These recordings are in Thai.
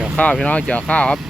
กี่ยวข้าวพี่น้องเกี่ยวข้าวครับ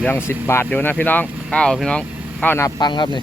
เรื่องสิบบาทอยู่นะพี่น้อง ข้าวพี่น้อง ข้าวนาปังครับนี่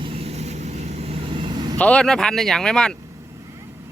เขาเอิ้นว่าพันในอย่างไม่มั่น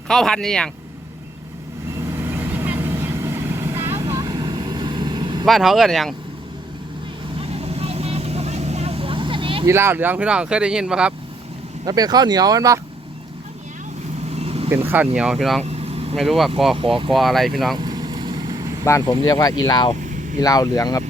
ข้าวพันในอย่างบ้านเขาเอิ้นอย่างยีลาเหลืองพี่น้องเคยได้ยินปะครับ มันเป็นข้าวเหนียวมันปะเป็นข้าวเหนียวพี่น้อง ไม่รู้ว่ากอขอกออะไรพี่น้อง บ้านผมเรียกว่าอีลาว อีลาวเหลืองครับ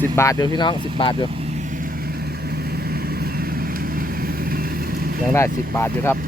สิบบาทอยู่พี่น้องสิบบาทอยู่ยังได้สิบบาทอยู่ครับ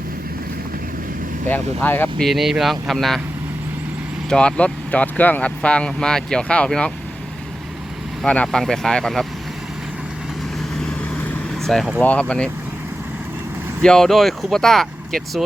แปลงสุดท้ายครับ ปีนี้พี่น้องทำนา จอดรถจอดเครื่องอัดฟางมาเกี่ยวข้าวพี่น้องก็นาฟังไปขายก่อนครับ ใส่หกล้อครับวันนี้ เกี่ยวโดยคูปต้า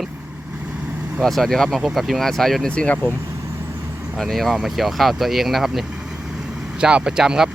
70 ก็สวัสดีครับมาพบกับทีมงานสายยนต์นิซิ่งครับผม อันนี้ก็มาเกี่ยวข้าวตัวเองนะครับนี่ เจ้าประจำครับ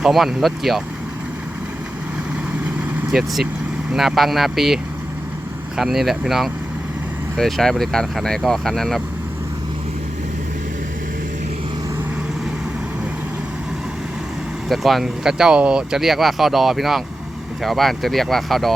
พอมอนรถเกี่ยว 70 นาปังนาปี คันนี้แหละพี่น้อง เคยใช้บริการคันไหนก็คันนั้นครับแต่ก่อนเข้าเจ้าจะเรียกว่าข้าวดอพี่น้องแถวบ้านจะเรียกว่าข้าวดอ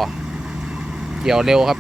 เกี่ยวเร็วครับ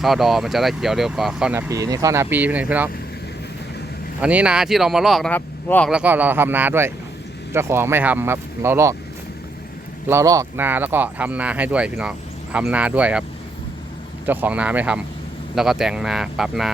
ข้าวดอมันจะได้เกี่ยวเร็วกว่าข้าวนาปีนี่ข้าวนาปีพี่พี่น้องอันนี้นาที่เรามาลอกนะครับ ลอกแล้วก็เราทำนาด้วย เจ้าของไม่ทำครับ เราลอก เราลอกนาแล้วก็ทำนาให้ด้วยพี่น้องทำนาด้วยครับ เจ้าของนาไม่ทำแล้วก็แต่งนาปรับนา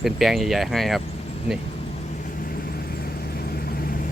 เป็นแปลงใหญ่ๆให้ครับนี่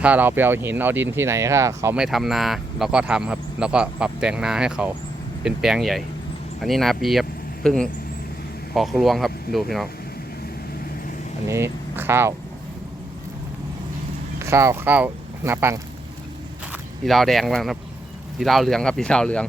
ถ้าเราไปเอาหินเอาดินที่ไหนถ้าเขาไม่ทำนา เราก็ทำครับ แล้วก็ปรับแต่งนาให้เขาเป็นแปลงใหญ่ อันนี้นาปีครับเพิ่งออกรวงครับดูพี่น้อง อันนี้ข้าว ข้าวข้าวนาปังอีลาวแดงบ้างครับอีลาวเหลืองครับอีลาวเหลือง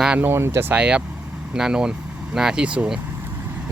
นาโนนจะใสครับ นาโนนนาที่สูง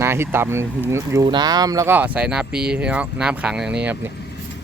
นาที่ต่ำอยู่น้ำแล้วก็ใส่นาปีพี่น้องน้ำขังอย่างนี้ครับนี่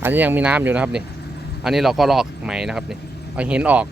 อันนี้ยังมีน้ำอยู่นะครับนี่ อันนี้เราก็ลอกใหม่นะครับนี่เอาหินออก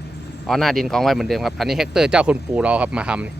เอาหน้าดินของไว้เหมือนเดิมครับ อันนี้เฮกเตอร์เจ้าคุณปู่เราครับมาทำนี่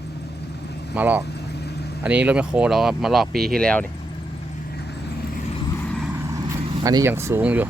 มาลอก อันนี้รถแมคโครเราครับมาลอกปีที่แล้วนี่ อันนี้ยังสูงอยู่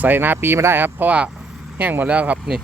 ใส่นาปีไม่ได้ครับ เพราะว่าแห้งหมดแล้วครับนี่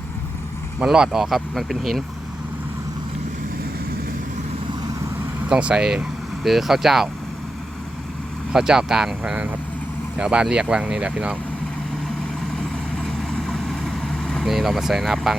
มันรอดออกครับ มันเป็นหิน ต้องใส่ หรือข้าวเจ้าข้าวเจ้ากลางเท่านั้นครับแถวบ้านเรียกวังนี่แหละพี่น้อง นี่เรามาใส่นาปัง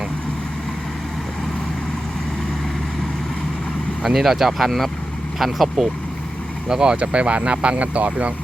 อันนี้เราจะพันนะพันข้าวปลูก แล้วก็จะไปหวานนาปังกันต่อพี่น้อง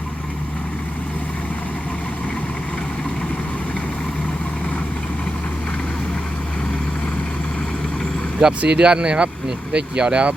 เกือบสี่เดือนเลยครับ นี่ได้เกี่ยวแล้วครับ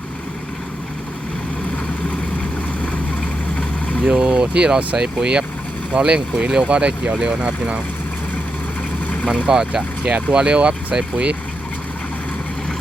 อยู่ที่เราใส่ปุ๋ยครับเราเร่งปุ๋ยเร็วก็ได้เกี่ยวเร็วนะครับพี่น้องมันก็จะแก่ตัวเร็วครับ ใส่ปุ๋ย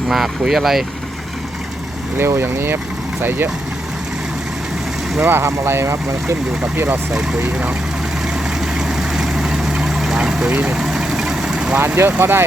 หมากปุ๋ยอะไร เร็วอย่างนี้ครับใส่เยอะ ไม่ว่าทำอะไรครับ มันขึ้นอยู่กับที่เราใส่ปุ๋ยเน้องหวานปุ๋ยนี่หวานเยอะก็ได้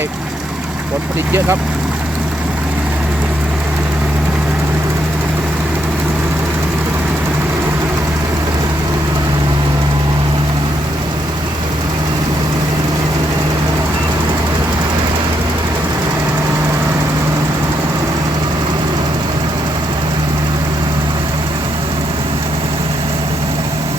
ผลผลิตเยอะครับ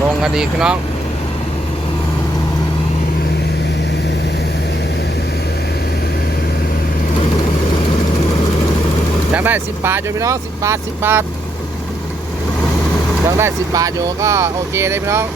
ลง กันดีน้องอยากได้สิบบาทอยู่พี่น้องสิบบาทสิบบาทอยากได้สิบบาทอยู่ก็โอเคเลยพี่น้อง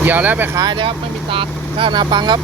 เกี่ยวแล้วไปขายเลยครับ ไม่มีตากข้าวนาปังครับ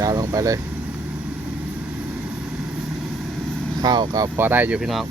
ยาวลงไปเลย ข้าวก็พอได้อยู่พี่น้อง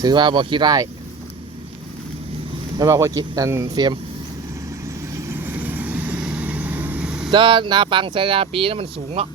ถือว่าบอคิดได้ไม่ว่าพอคิดนันเฟียมเจ้านาปังไซยาปีนั้นมันสูงเนาะ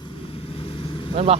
นั่นบ่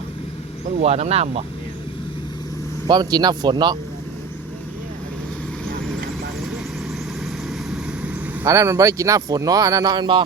มันหัวน้ำน้ำบ่เพราะมันกินน้ำฝนเนาะอันนั้นมันไม่ได้กินน้ำฝนเนาะอันนั้นเนาะมันบ่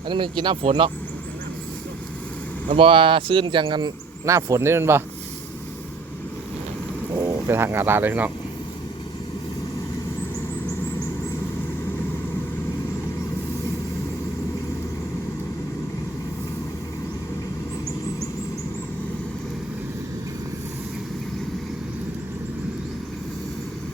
อันนี้มันกินน้ำฝนเนาะ มันบอกว่าซื่นจังกันหน้าฝนนี่มันบ่โอ้ไปทางอานลาเลยพี่น้อง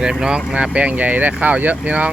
นี่เลยพี่น้องนาแปลงใหญ่ได้ข้าวเยอะพี่น้อง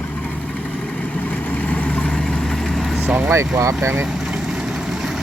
สองไร่กว่าแปลงนี้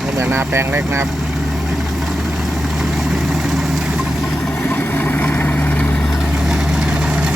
ไม่เหมือนนาแปลงเล็กนะครับ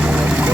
โอ้โห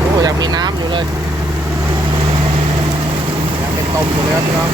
โอ้ยังมีน้ำอยู่เลยยังเป็นต้มอยู่เลยครับพี่น้อง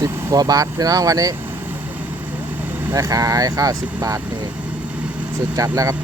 สิบก ว่าบาทพี่น้องวันนี้ ได้ขายข้าวสิบบาทนี่ สุดจัดแล้วครับ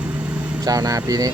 ชาวนาปีนี้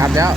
กลับแล้ว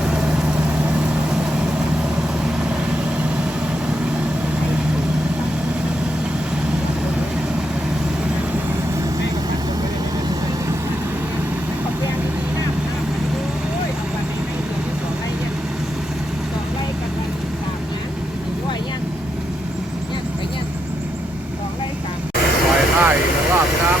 ปล่อยท่าอีกหนึ่งรอบนะครับ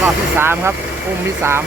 รอบที่สาม ครับ อุ้มที่สาม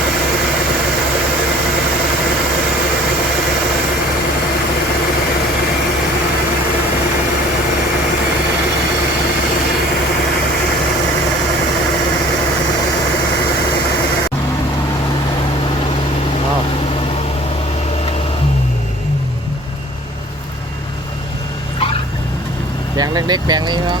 แบงเล็กๆแบงนี้เนาะ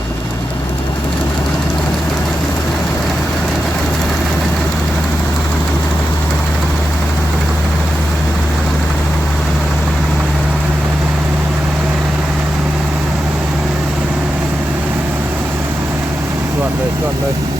จวดเลยจวดเลย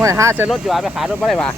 ห้อยห้าใส่รถอยู่อะไปขายรถไม่ได้ป่ะ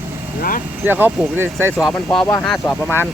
นะที่เขาปลูกนี่ใส่สอบมันพอว่าห้าสอบประมาณ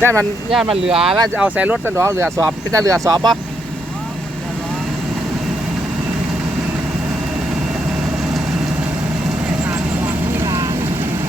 ย่านมันย่านมันเหลือแล้วจะเอาใส่รถสนองเหลือสอบก็จะเหลือสอบปะ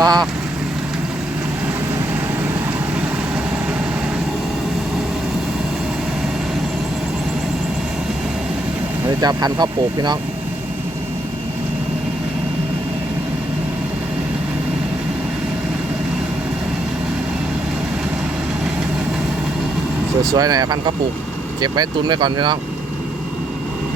มาเราจะพันธุ์ข้าวปลูกพี่น้อง สวยๆหน่อยพันธุ์ข้าวปลูก เก็บไว้ตุนไว้ก่อนพี่น้อง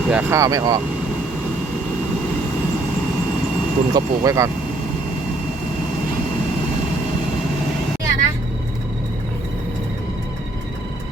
เผื่อข้าวไม่ออก ตุนข้าวปลูกไว้ก่อนเนี่ยนะ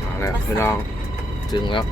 เอาแล้วพี่น้องถึงแล้ว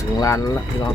ถึงลานแล้วพี่น้อง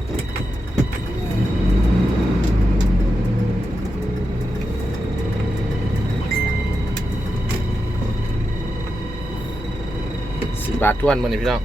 สิบบาทท้วนมันนี่พี่น้อง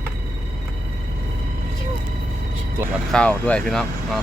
ตรวจวัดข้าวด้วยพี่น้องเนาะ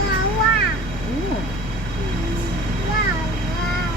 ว้าวว้า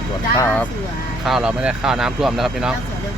ตรวจจ้าข้าวครับสวยข้าวเราไม่ได้ข้าวน้ำท่วมนะครับพี่น้องจ้าสวยเร็ว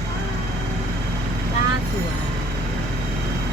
จ้าสวย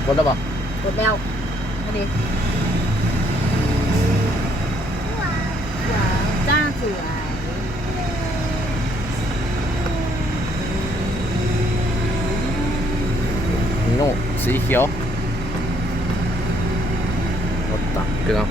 คนแล้วเปล่ากดแล้วมาดิว้าวจ้าสวย มี โน่สีเขียวรถตักพี่น้อง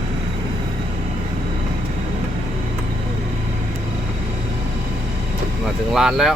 มาถึงลานแล้ว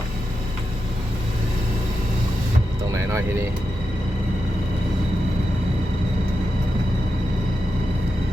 ตรงไหนหน่อยทีนี้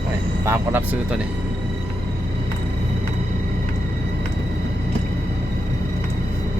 ไปตามเขารับซื้อตัวนี้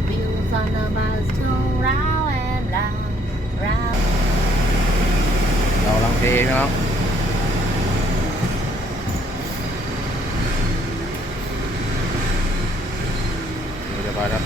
วิวซอนบาสโนราวแอนราวราว เคน้องเดี๋ยวไปครับ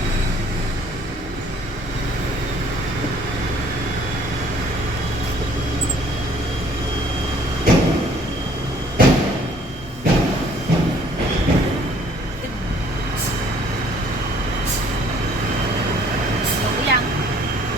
ลงหรือยัง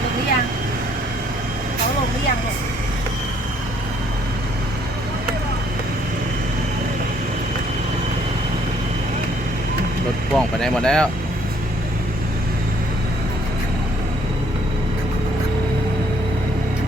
ลงหรือยังเขาลงหรือยังเนี่ย รถพ่วงไปไหนหมดแล้ว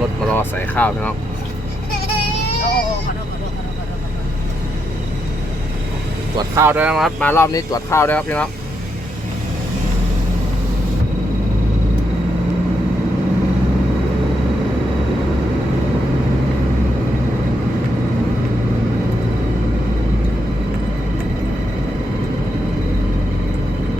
รถมารอใส่ข้าวพี่น้องโอ้ขอโทษขอโทษขอโทษขอโทษขอโทษตรวจข้าวด้วยนะครับ มารอบนี้ตรวจข้าวด้วยครับพี่น้อง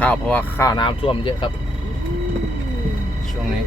ข้าวเพราะว่าข้าวน้ำท่วมเยอะครับ ช่วงนี้